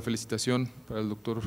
la felicitación para el doctor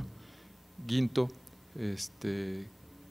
Guinto, este,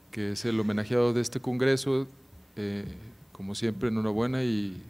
que es el homenajeado de este congreso. Eh, como siempre, enhorabuena y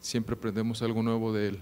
siempre aprendemos algo nuevo de él.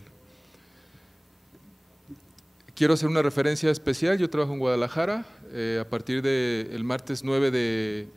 Quiero hacer una referencia especial, yo trabajo en Guadalajara, eh, a partir del martes 9 de,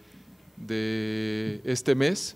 de este mes,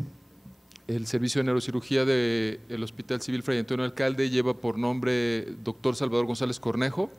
el servicio de neurocirugía del Hospital Civil Fray Antonio Alcalde lleva por nombre doctor Salvador González Cornejo,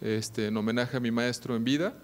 este, en homenaje a mi maestro en vida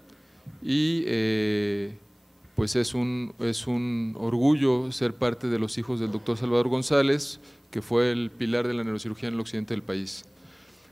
y eh, pues es un, es un orgullo ser parte de los hijos del doctor Salvador González, que fue el pilar de la neurocirugía en el occidente del país.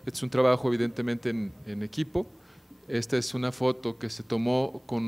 Este es un trabajo evidentemente en, equipo. Esta es una foto que se tomó con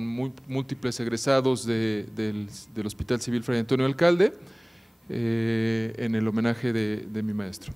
múltiples egresados del, del Hospital Civil Fray Antonio Alcalde eh, en el homenaje de, mi maestro.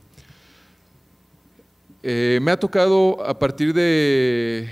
Eh, me ha tocado a partir de,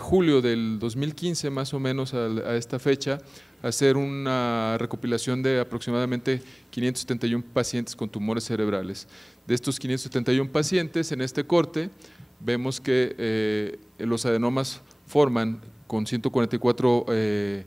julio del 2015, más o menos a, esta fecha, hacer una recopilación de aproximadamente 571 pacientes con tumores cerebrales. De estos 571 pacientes, en este corte, vemos que eh, los adenomas forman con 144 eh,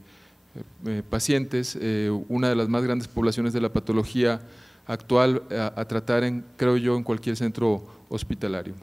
pacientes, una de las más grandes poblaciones de la patología actual a, tratar, en, creo yo, en cualquier centro hospitalario.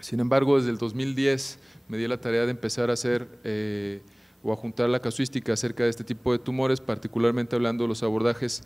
Sin embargo, desde el 2010 me di la tarea de empezar a hacer eh, o a juntar la casuística acerca de este tipo de tumores, particularmente hablando de los abordajes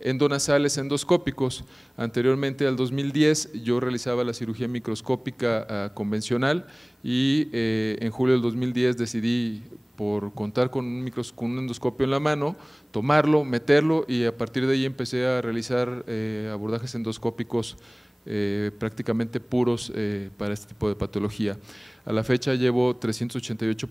endonasales endoscópicos. Anteriormente al 2010 yo realizaba la cirugía microscópica ah, convencional y en julio del 2010 decidí por contar con un, con un endoscopio en la mano, tomarlo, meterlo y a partir de ahí empecé a realizar eh, abordajes endoscópicos eh, prácticamente puros eh, para este tipo de patología. A la fecha llevo 388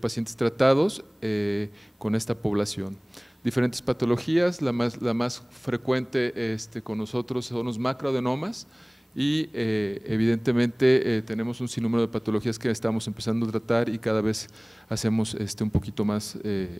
pacientes tratados con esta población. Diferentes patologías, la más, la más frecuente este, con nosotros son los macroadenomas, y eh, evidentemente eh, tenemos un sinnúmero de patologías que estamos empezando a tratar y cada vez hacemos este, un poquito más eh,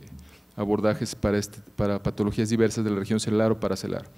abordajes para, este, para patologías diversas de la región celular o paracelar.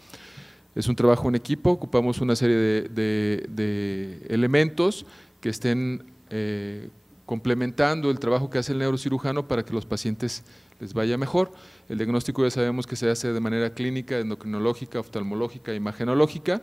Es un trabajo en equipo, ocupamos una serie de, de elementos que estén complementando el trabajo que hace el neurocirujano para que los pacientes les vaya mejor. El diagnóstico ya sabemos que se hace de manera clínica, endocrinológica, oftalmológica, imagenológica,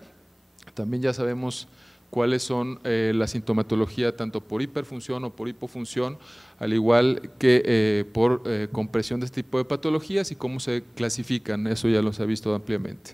también ya sabemos cuáles son eh, la sintomatología tanto por hiperfunción o por hipofunción, al igual que eh, por eh, compresión de este tipo de patologías y cómo se clasifican, eso ya lo se ha visto ampliamente.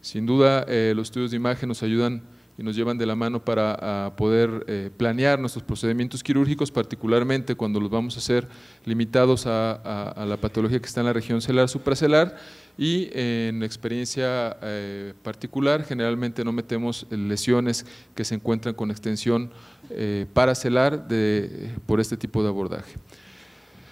Sin duda, los estudios de imagen nos ayudan y nos llevan de la mano para poder planear nuestros procedimientos quirúrgicos, particularmente cuando los vamos a hacer limitados a, a la patología que está en la región celular supracelar y en experiencia eh, particular generalmente no metemos lesiones que se encuentran con extensión eh, paracelar de, por este tipo de abordaje.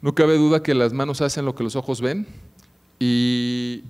No cabe duda que las manos hacen lo que los ojos ven y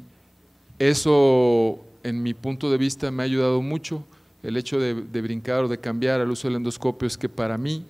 eso en mi punto de vista me ha ayudado mucho. El hecho de, brincar o de cambiar al uso del endoscopio es que para mí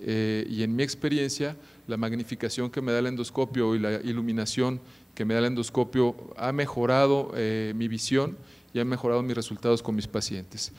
eh, y en mi experiencia la magnificación que me da el endoscopio y la iluminación que me da el endoscopio ha mejorado eh, mi visión y ha mejorado mis resultados con mis pacientes.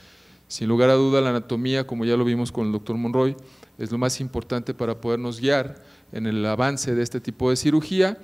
Sin lugar a duda, la anatomía, como ya lo vimos con el doctor Monroy, es lo más importante para podernos guiar en el avance de este tipo de cirugía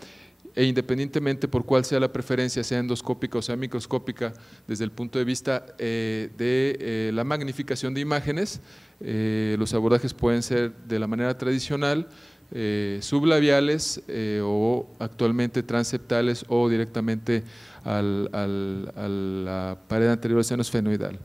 e independientemente por cuál sea la preferencia, sea endoscópica o sea microscópica, desde el punto de vista eh, de eh, la magnificación de imágenes, los abordajes pueden ser de la manera tradicional, eh, sublabiales eh, o actualmente transeptales o directamente a la pared anterior del seno esfenoidal.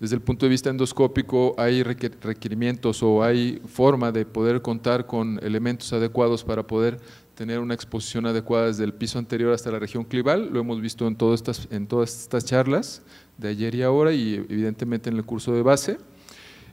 Desde el punto de vista endoscópico hay requerimientos o hay forma de poder contar con elementos adecuados para poder tener una exposición adecuada desde el piso anterior hasta la región clival, lo hemos visto en todas estas, en todas estas charlas de ayer y ahora y evidentemente en el curso de base.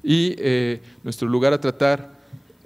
Y eh, nuestro lugar a tratar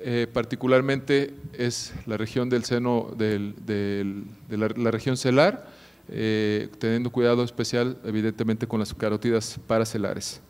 eh, particularmente es la región del seno de la, región celar, eh, teniendo cuidado especial evidentemente con las carótidas paracelares.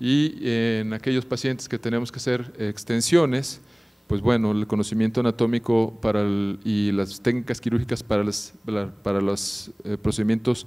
Y en aquellos pacientes que tenemos que hacer extensiones, pues bueno, el conocimiento anatómico para y las técnicas quirúrgicas para, para los eh, procedimientos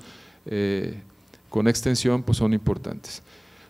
con extensión pues son importantes.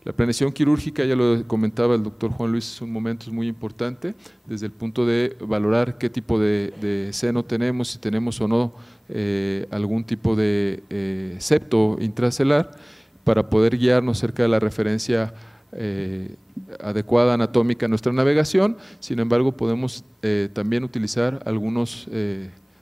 La planeación quirúrgica, ya lo comentaba el doctor Juan Luis, es un momento muy importante desde el punto de valorar qué tipo de, seno tenemos, si tenemos o no eh, algún tipo de eh, septo intracelular, para poder guiarnos cerca de la referencia eh, adecuada anatómica a nuestra navegación. Sin embargo, podemos también utilizar algunos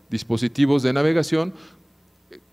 dispositivos de navegación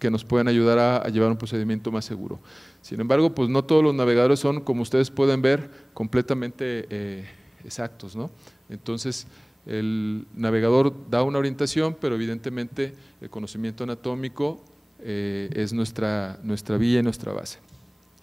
que nos pueden ayudar a llevar un procedimiento más seguro. Sin embargo, pues no todos los navegadores son, como ustedes pueden ver, completamente eh, exactos. ¿no? Entonces, el navegador da una orientación, pero evidentemente el conocimiento anatómico eh, es nuestra, nuestra vía y nuestra base.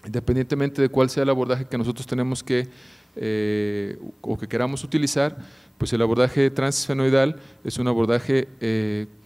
Independientemente de cuál sea el abordaje que nosotros tenemos que eh, o que queramos utilizar, pues el abordaje transfenoidal es un abordaje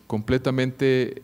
completamente,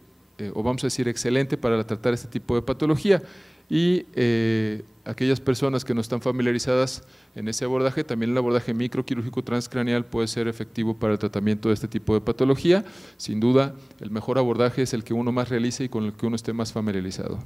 o vamos a decir, excelente para tratar este tipo de patología y eh, aquellas personas que no están familiarizadas en ese abordaje, también el abordaje microquirúrgico transcraneal puede ser efectivo para el tratamiento de este tipo de patología. Sin duda, el mejor abordaje es el que uno más realice y con el que uno esté más familiarizado.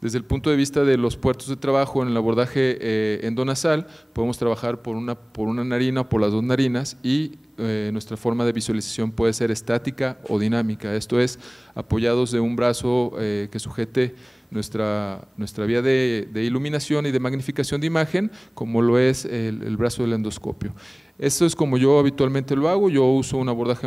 Desde el punto de vista de los puertos de trabajo en el abordaje eh, endonasal, podemos trabajar por una, por una narina o por las dos narinas y eh, nuestra forma de visualización puede ser estática o dinámica, esto es, apoyados de un brazo que sujete nuestra, nuestra vía de, iluminación y de magnificación de imagen, como lo es el, brazo del endoscopio. Esto es como yo habitualmente lo hago, yo uso un abordaje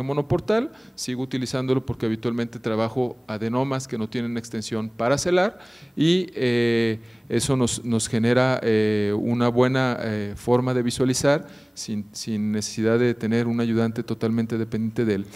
monoportal, sigo utilizándolo porque habitualmente trabajo adenomas que no tienen extensión paracelar y eh, eso nos, nos genera eh, una buena eh, forma de visualizar sin, sin necesidad de tener un ayudante totalmente dependiente de él.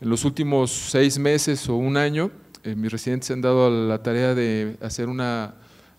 En los últimos seis meses o un año mis residentes han dado la tarea de hacer una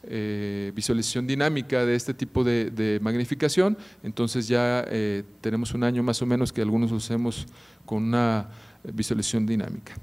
eh, visualización dinámica de este tipo de, magnificación, entonces ya eh, tenemos un año más o menos que algunos lo hacemos con una visualización dinámica.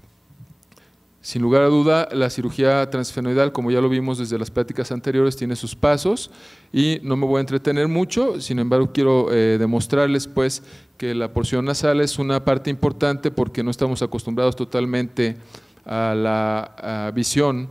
Sin lugar a duda, la cirugía transfenoidal, como ya lo vimos desde las pláticas anteriores, tiene sus pasos y no me voy a entretener mucho, sin embargo quiero demostrarles pues que la porción nasal es una parte importante porque no estamos acostumbrados totalmente a la visión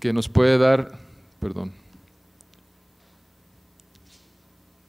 que nos puede dar, perdón,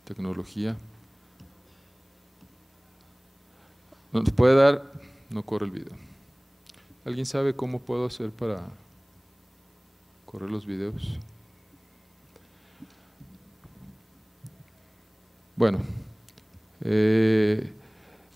tecnología, nos puede dar, no corre el video. ¿Alguien sabe cómo puedo hacer para correr los videos? Bueno, eh,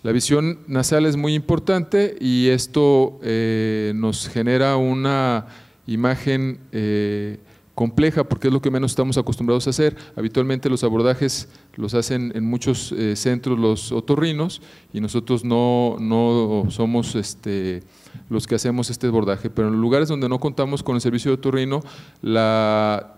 la visión nasal es muy importante y esto eh, nos genera una imagen eh, compleja porque es lo que menos estamos acostumbrados a hacer. Habitualmente los abordajes los hacen en muchos eh, centros los otorrinos y nosotros no, no somos este, los que hacemos este abordaje, pero en lugares donde no contamos con el servicio de otorrino, la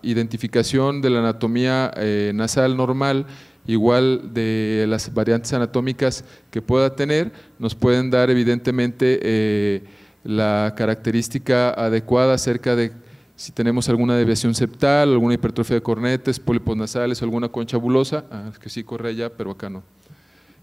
identificación de la anatomía nasal normal igual de las variantes anatómicas que pueda tener, nos pueden dar evidentemente eh, la característica adecuada acerca de si tenemos alguna deviación septal, alguna hipertrofia de cornetes, pólipos nasales alguna concha bulosa, ah, que sí corre allá, pero acá no.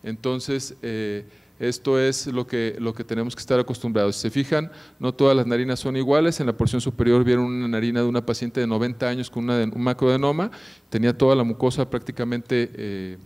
Entonces, eh, esto es lo que, lo que tenemos que estar acostumbrados. Si se fijan, no todas las narinas son iguales. En la porción superior vieron una narina de una paciente de 90 años con una, un macroadenoma, tenía toda la mucosa prácticamente eh,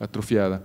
atrofiada.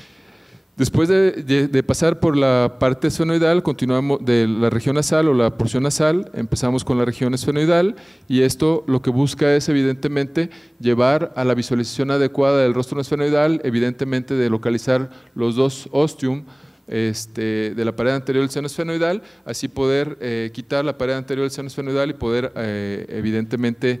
Después de, pasar por la parte esfenoidal, continuamos de la región nasal o la porción nasal, empezamos con la región esfenoidal y esto lo que busca es evidentemente llevar a la visualización adecuada del rostro esfenoidal, evidentemente de localizar los dos ostium, este, de la pared anterior del seno esfenoidal, así poder eh, quitar la pared anterior del seno esfenoidal y poder eh, evidentemente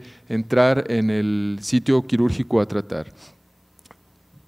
entrar en el sitio quirúrgico a tratar.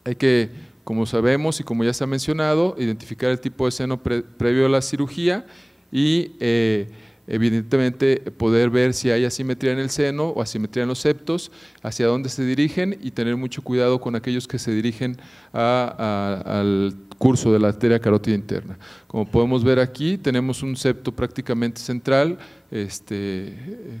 Hay que, como sabemos y como ya se ha mencionado, identificar el tipo de seno previo a la cirugía y eh, evidentemente poder ver si hay asimetría en el seno o asimetría en los septos, hacia dónde se dirigen y tener mucho cuidado con aquellos que se dirigen al curso de la arteria carótida interna. Como podemos ver aquí, tenemos un septo prácticamente central, este,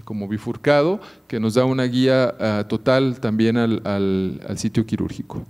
como bifurcado, que nos da una guía ah, total también al, sitio quirúrgico.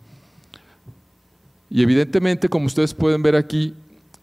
Y evidentemente, como ustedes pueden ver aquí,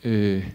eh,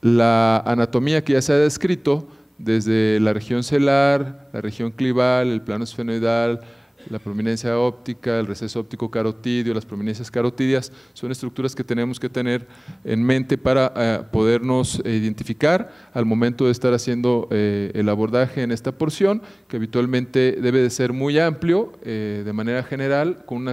la anatomía que ya se ha descrito, desde la región celar, la región clival, el plano esfenoidal, la prominencia óptica, el receso óptico carotidio, las prominencias carotidias, son estructuras que tenemos que tener en mente para eh, podernos identificar al momento de estar haciendo eh, el abordaje en esta porción, que habitualmente debe de ser muy amplio, eh, de manera general, con una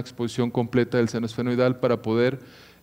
exposición completa del seno esfenoidal para poder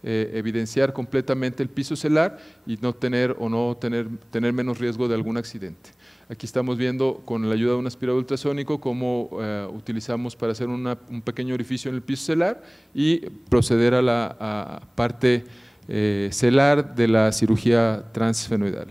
evidenciar completamente el piso celular y no tener o no tener, tener menos riesgo de algún accidente. Aquí estamos viendo con la ayuda de un aspirador ultrasónico cómo eh, utilizamos para hacer un pequeño orificio en el piso celular y proceder a la parte eh, celular de la cirugía transfenoidal.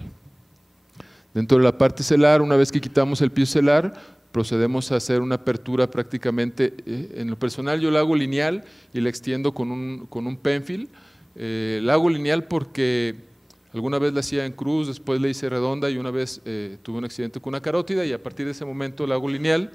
Dentro de la parte celular, una vez que quitamos el piso celular, procedemos a hacer una apertura prácticamente, eh, en lo personal yo la hago lineal y la extiendo con un, con un penfil. la hago lineal porque Alguna vez la hacía en cruz, después le hice redonda y una vez eh, tuve un accidente con una carótida y a partir de ese momento la hago lineal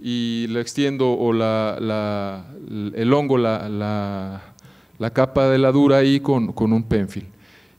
y la extiendo o la, el hongo, la, capa de la dura ahí con, un penfil.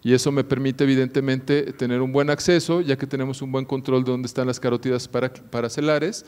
Y eso me permite evidentemente tener un buen acceso, ya que tenemos un buen control de dónde están las carótidas para, paracelares,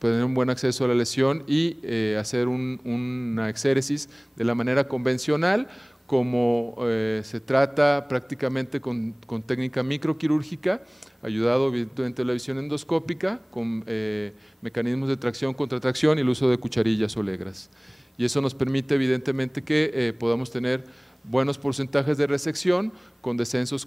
tener un buen acceso a la lesión y eh, hacer una exéresis de la manera convencional como eh, se trata prácticamente con, técnica microquirúrgica, ayudado evidentemente de la visión endoscópica, con eh, mecanismos de tracción, contratracción y el uso de cucharillas o legras. Y eso nos permite evidentemente que eh, podamos tener buenos porcentajes de resección con descensos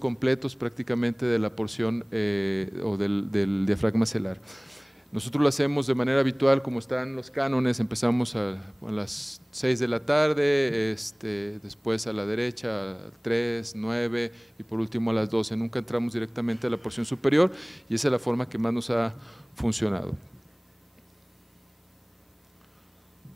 completos prácticamente de la porción o del, del diafragma celular. Nosotros lo hacemos de manera habitual, como están los cánones, empezamos a, las 6 de la tarde, este, después a la derecha, a 3, 9 y por último a las 12. Nunca entramos directamente a la porción superior y esa es la forma que más nos ha funcionado.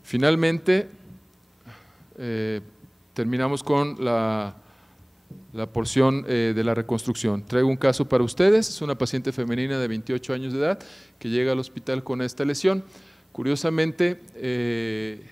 Finalmente, eh, terminamos con la la porción eh, de la reconstrucción. Traigo un caso para ustedes, es una paciente femenina de 28 años de edad que llega al hospital con esta lesión. Curiosamente, eh,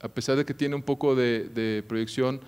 a pesar de que tiene un poco de, proyección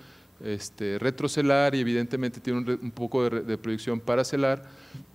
este, retrocelar y evidentemente tiene un, poco de, proyección paracelar,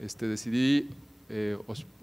este, decidí eh,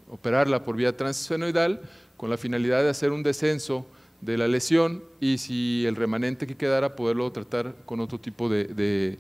operarla por vía transfenoidal con la finalidad de hacer un descenso de la lesión y si el remanente que quedara poderlo tratar con otro tipo de, de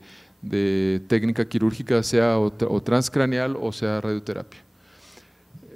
técnica quirúrgica, sea o, transcraneal o sea radioterapia.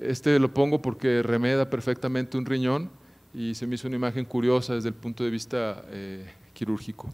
Este lo pongo porque remeda perfectamente un riñón y se me hizo una imagen curiosa desde el punto de vista eh, quirúrgico.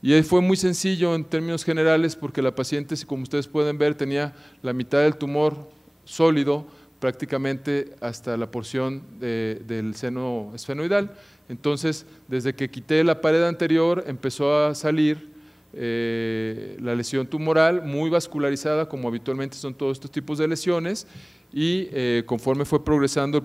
Y fue muy sencillo en términos generales porque la paciente, como ustedes pueden ver, tenía la mitad del tumor sólido prácticamente hasta la porción del seno esfenoidal. Entonces, desde que quité la pared anterior, empezó a salir eh, la lesión tumoral muy vascularizada, como habitualmente son todos estos tipos de lesiones, y eh, conforme fue progresando el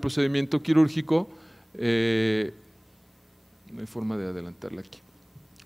procedimiento quirúrgico, eh, no hay forma de adelantarla aquí.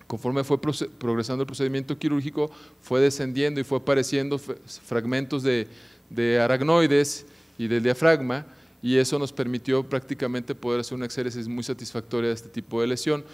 Conforme fue progresando el procedimiento quirúrgico, fue descendiendo y fue apareciendo fragmentos de, de y del diafragma, y eso nos permitió prácticamente poder hacer una exéresis muy satisfactoria de este tipo de lesión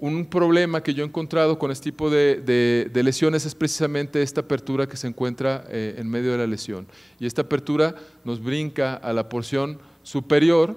un problema que yo he encontrado con este tipo de, lesiones es precisamente esta apertura que se encuentra eh, en medio de la lesión. Y esta apertura nos brinca a la porción superior,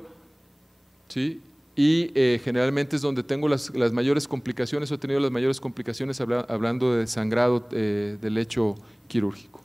¿sí? y eh, generalmente es donde tengo las, mayores complicaciones, o he tenido las mayores complicaciones hablando de sangrado eh, del lecho quirúrgico.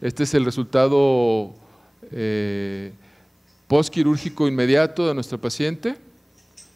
Este es el resultado postquirúrgico inmediato de nuestra paciente.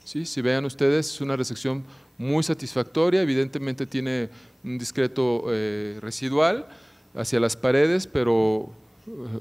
¿sí? Si vean ustedes, es una resección muy satisfactoria, evidentemente tiene un discreto eh, residual hacia las paredes, pero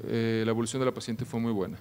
eh, la evolución de la paciente fue muy buena.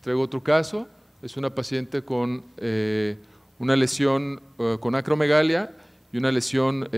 Traigo otro caso, es una paciente con eh, una lesión con acromegalia y una lesión,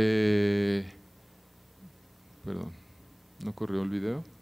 perdón, no corrió el video.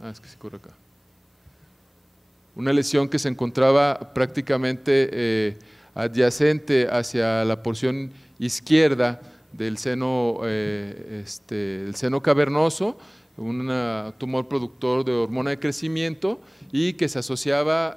Ah, es que se corre acá. Una lesión que se encontraba prácticamente eh, adyacente hacia la porción izquierda del seno, eh, este, seno cavernoso, un tumor productor de hormona de crecimiento y que se asociaba,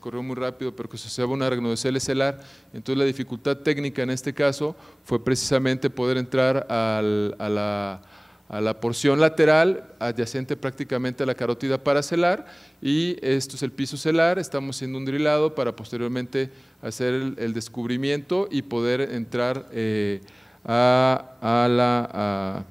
corrió muy rápido, pero que se asociaba a una aracnodocele celar. Entonces la dificultad técnica en este caso fue precisamente poder entrar a la a la porción lateral adyacente prácticamente a la carótida paracelar y esto es el piso celar, estamos haciendo un drilado para posteriormente hacer el, descubrimiento y poder entrar eh, a, la,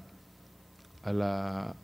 a, la,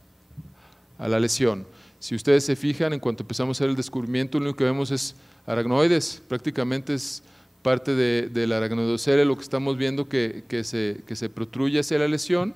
a la lesión. Si ustedes se fijan, en cuanto empezamos a hacer el descubrimiento, lo único que vemos es aracnoides, prácticamente es parte de, de la aracnoidocelia lo que estamos viendo que, que, se, que se protruye hacia la lesión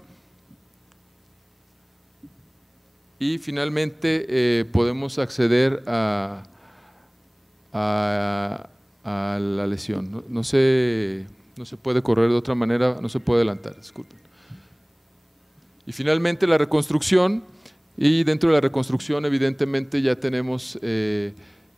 y finalmente eh, podemos acceder a, a, la lesión. No, se, no se puede correr de otra manera, no se puede adelantar, disculpen. Y finalmente la reconstrucción, y dentro de la reconstrucción evidentemente ya tenemos eh,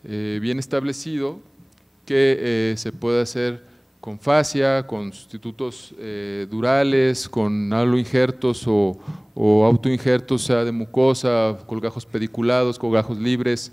eh, bien establecido que se puede hacer con fascia, con sustitutos eh, durales, con aloinjertos o, o autoinjertos, sea de mucosa, colgajos pediculados, colgajos libres,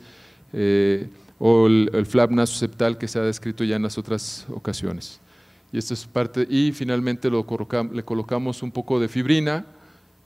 eh, o el, el flap nasoceptal que se ha descrito ya en las otras ocasiones. Y esto es parte, y finalmente lo le colocamos un poco de fibrina,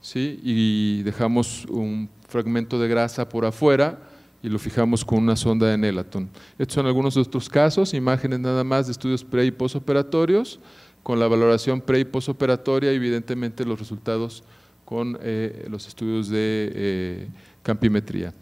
¿sí? y dejamos un fragmento de grasa por afuera, y lo fijamos con una sonda de Nelaton. Estos son algunos de otros casos, imágenes nada más de estudios pre y posoperatorios, con la valoración pre y posoperatoria y evidentemente los resultados con eh, los estudios de eh, campimetría.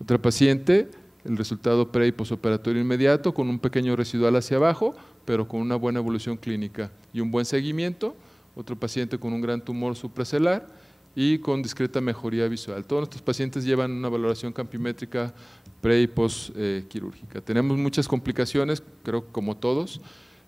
Otra paciente, el resultado pre y posoperatorio inmediato con un pequeño residual hacia abajo, pero con una buena evolución clínica y un buen seguimiento. Otro paciente con un gran tumor supracelular y con discreta mejoría visual. Todos nuestros pacientes llevan una valoración campimétrica pre y post eh, quirúrgica. Tenemos muchas complicaciones, creo que como todos,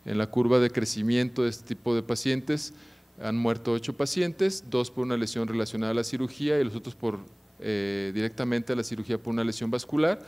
en la curva de crecimiento de este tipo de pacientes. Han muerto ocho pacientes, dos por una lesión relacionada a la cirugía y los otros por eh, directamente a la cirugía por una lesión vascular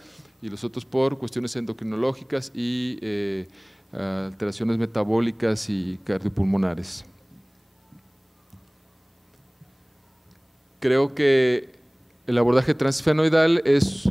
y los otros por cuestiones endocrinológicas y eh, alteraciones metabólicas y cardiopulmonares. Creo que el abordaje transfenoidal es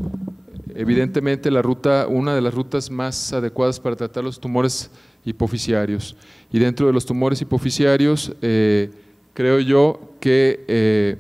evidentemente la ruta, una de las rutas más adecuadas para tratar los tumores hipofisiarios. Y dentro de los tumores hipofisiarios, eh, creo yo que eh,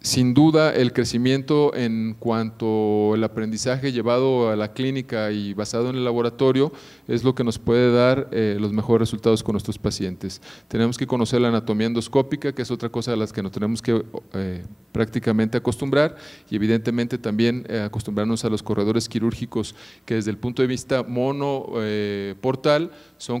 sin duda, el crecimiento en cuanto al aprendizaje llevado a la clínica y basado en el laboratorio es lo que nos puede dar eh, los mejores resultados con nuestros pacientes. Tenemos que conocer la anatomía endoscópica, que es otra cosa a las que nos tenemos que eh, prácticamente acostumbrar, y evidentemente también eh, acostumbrarnos a los corredores quirúrgicos, que desde el punto de vista monoportal son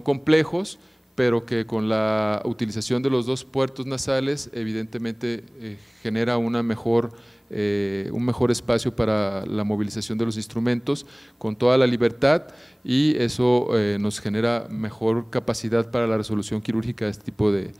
complejos, pero que con la utilización de los dos puertos nasales evidentemente eh, genera una mejor, eh, un mejor espacio para la movilización de los instrumentos con toda la libertad y eso eh, nos genera mejor capacidad para la resolución quirúrgica de este tipo de,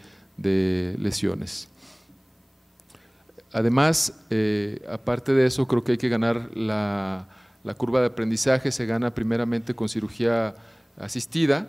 lesiones. Además, aparte de eso, creo que hay que ganar la, la curva de aprendizaje, se gana primeramente con cirugía asistida,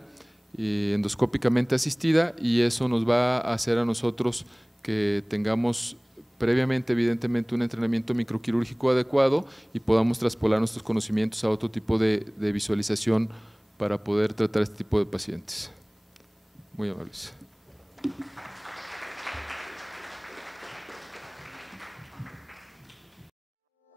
endoscópicamente asistida y eso nos va a hacer a nosotros que tengamos previamente evidentemente un entrenamiento microquirúrgico adecuado y podamos traspolar nuestros conocimientos a otro tipo de, visualización para poder tratar este tipo de pacientes. Muy amables.